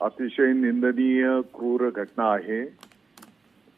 अतिशय निंदनीय क्रूर घटना आहे.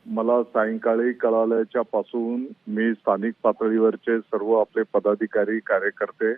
मला सायंकाळी कळाल्याच्या पासून मी स्थानिक पातळीवरचे सर्व आपले पदाधिकारी कार्यकर्ते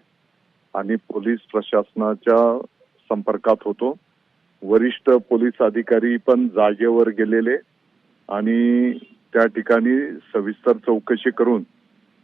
आणि पोलीस प्रशासनाच्या संपर्कात होतो. वरिष्ठ पोलीस अधिकारी पण जागेवर गेलेले आणि त्या ठिकाणी सविस्तर चौकशी करून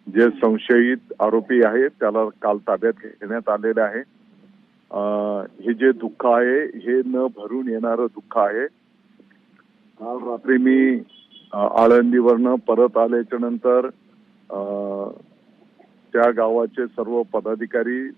जे संशयित आरोपी आहेत त्याला काल ताब्यात घेण्यात आलेले आहे. हे जे दुःख आहे हे न भरून येणारं दुःख आहे. काल रात्री मी आळंदीवरनं परत आल्याच्यानंतर त्या गावाचे सर्व पदाधिकारी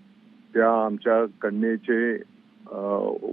त्या आमच्या कन्येचे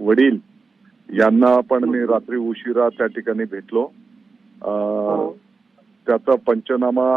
वडील यांना पण मी रात्री उशिरा त्या ठिकाणी भेटलो. त्याचा पंचनामा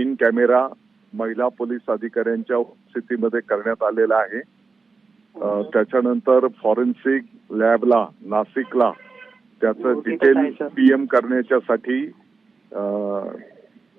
इन कॅमेरा महिला पोलीस अधिकाऱ्यांच्या स्थितीमध्ये करण्यात आलेला आहे. त्याच्यानंतर फॉरेन्सिक लॅबला नाशिकला त्याचं डिटेल. पीएम करण्याच्यासाठी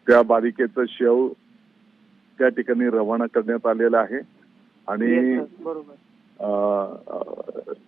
त्या बालिकेचं शव त्या ठिकाणी रवाना करण्यात आलेलं आहे. आणि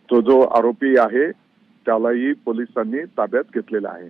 तो जो आरोपी आहे त्यालाही पोलिसांनी ताब्यात घेतलेला आहे.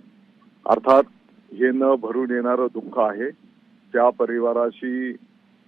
अर्थात हे न भरून येणारं दुःख आहे. त्या परिवाराशी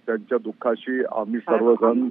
त्यांच्या दुःखाशी आम्ही सर्वजण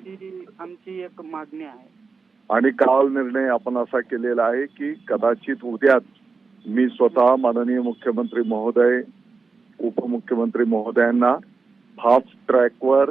आमची एक मागणी आहे. आणि काल निर्णय आपण असा केलेला आहे की कदाचित उद्याच मी स्वतः माननीय मुख्यमंत्री महोदय उपमुख्यमंत्री महोदयांना फास्ट ट्रॅकवर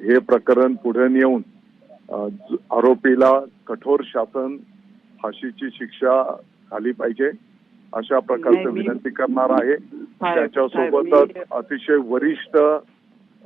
हे प्रकरण पुढे नेऊन आरोपीला कठोर शासन फाशीची शिक्षा झाली पाहिजे अशा प्रकारची विनंती करणार आहे. त्याच्यासोबतच अतिशय वरिष्ठ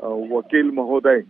वकील महोदय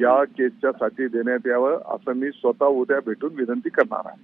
या केसच्या साठी देण्यात यावं असं मी स्वतः उद्या भेटून विनंती करणार आहे.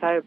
साहेब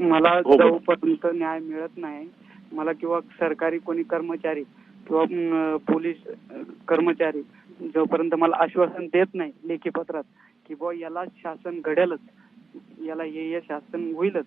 मला हो, बोला. जोपर्यंत न्याय मिळत नाही. मला किंवा सरकारी कोणी कर्मचारी किंवा पोलीस कर्मचारी जोपर्यंत मला आश्वासन देत नाही लेखी पत्रात की बुवा याला शासन घडेलच याला हे हे शासन होईलच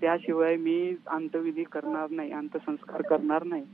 त्याशिवाय मी अंतविधी करणार नाही अंत्यसंस्कार करणार नाही.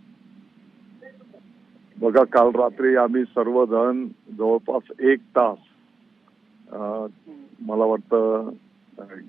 बघा काल रात्री आम्ही सर्वजण जवळपास एक तास मला वाटतं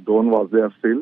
दोन वाजले असतील.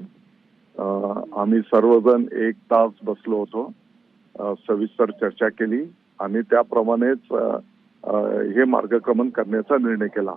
आम्ही सर्वजण एक तास बसलो होतो. सविस्तर चर्चा केली. आणि त्याप्रमाणेच हे मार्गक्रमण करण्याचा निर्णय केला.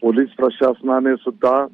पोलीस प्रशासनाने सुद्धा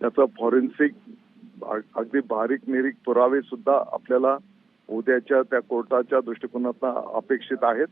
त्याचं फॉरेन्सिक अगदी बारीक निरीक पुरावे सुद्धा आपल्याला उद्याच्या त्या कोर्टाच्या दृष्टिकोनातून अपेक्षित आहेत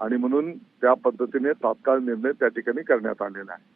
आणि म्हणून त्या पद्धतीने तात्काळ निर्णय त्या ठिकाणी करण्यात आलेला आहे.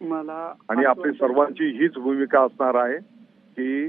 मला आणि आपली सर्वांची हीच भूमिका असणार आहे की.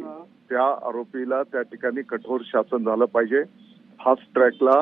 त्या आरोपीला त्या ठिकाणी कठोर शासन झालं पाहिजे. फास्ट ट्रॅकला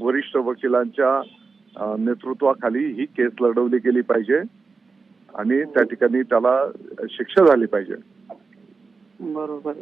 वरिष्ठ वकिलांच्या नेतृत्वाखाली ही केस लढवली गेली पाहिजे आणि त्या ठिकाणी त्याला शिक्षा झाली पाहिजे. बरोबर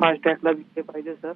फास्ट दिले पाहिजे सर.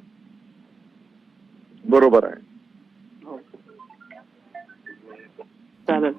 बरोबर आहे. हो. चालेल.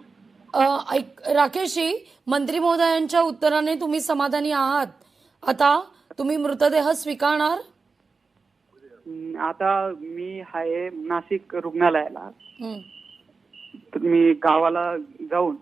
अ, ऐक राकेशजी मंत्री महोदयांच्या उत्तराने तुम्ही समाधानी आहात. आता तुम्ही मृतदेह स्वीकारणार? हम्म, आता मी आहे नाशिक रुग्णालयाला. हं, तर मी गावाला जाऊन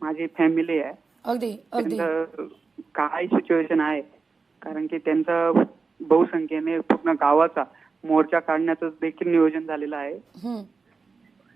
माझी फॅमिली आहे. अगदी अगदी. त्यांचं काय सिच्युएशन आहे? कारण की त्यांचं बहुसंख्येने पूर्ण गावाचा मोर्चा काढण्याचं देखील नियोजन झालेलं आहे. हं,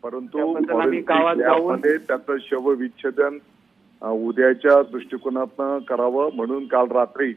परंतु आम्ही गावात जाऊन- त्याचं शवविच्छेदन उद्याच्या दृष्टिकोनातनं करावं म्हणून काल रात्री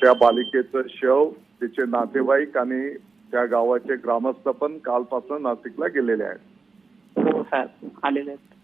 त्या बालिकेचं शव तिचे नातेवाईक आणि त्या गावाचे ग्रामस्थ पण कालपासून नाशिकला गेलेले आहेत. हो साहेब. आलेले आहेत.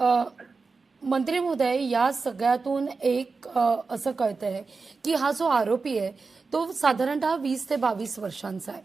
अ, मंत्री महोदय या सगळ्यातून एक अ, असं कळतंय की हा जो आरोपी आहे तो साधारणतः वीस ते बावीस वर्षांचा आहे.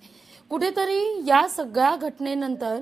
कुठेतरी या सगळ्या घटनेनंतर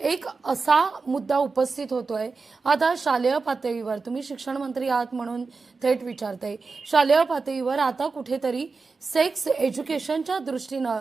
एक असा मुद्दा उपस्थित होतोय. आता शालेय पातळीवर तुम्ही शिक्षण मंत्री आहात म्हणून थेट विचारते शालेय पातळीवर आता कुठेतरी सेक्स एज्युकेशनच्या दृष्टीनं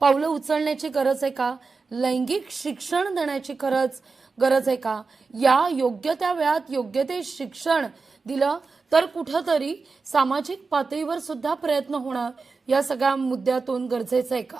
पावलं उचलण्याची गरज आहे का? लैंगिक शिक्षण देण्याची खरंच गरज आहे का? या योग्य त्या वेळात योग्य ते शिक्षण दिलं तर कुठंतरी सामाजिक पातळीवर सुद्धा प्रयत्न होणं या सगळ्या मुद्द्यातून गरजेचं आहे का?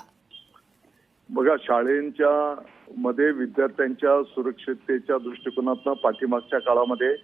बघा शाळेच्या मध्ये विद्यार्थ्यांच्या सुरक्षिततेच्या दृष्टिकोनातून पाठीमागच्या काळामध्ये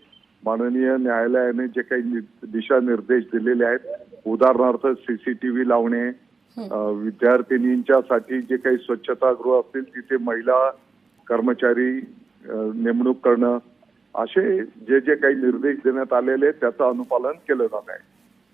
माननीय न्यायालयाने जे काही दिशानिर्देश दिलेले आहेत उदाहरणार्थ सीसीटीव्ही लावणे विद्यार्थिनींच्यासाठी जे काही स्वच्छतागृह असतील तिथे महिला कर्मचारी नेमणूक करणं असे जे जे काही निर्देश देण्यात आलेले त्याचं अनुपालन केलं जात आहे.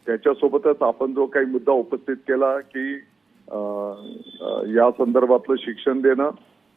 त्याच्यासोबतच आपण जो काही मुद्दा उपस्थित केला की या संदर्भातलं शिक्षण देणं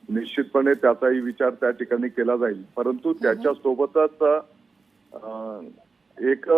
निश्चितपणे त्याचाही विचार त्या ठिकाणी केला जाईल. परंतु त्याच्यासोबतच एक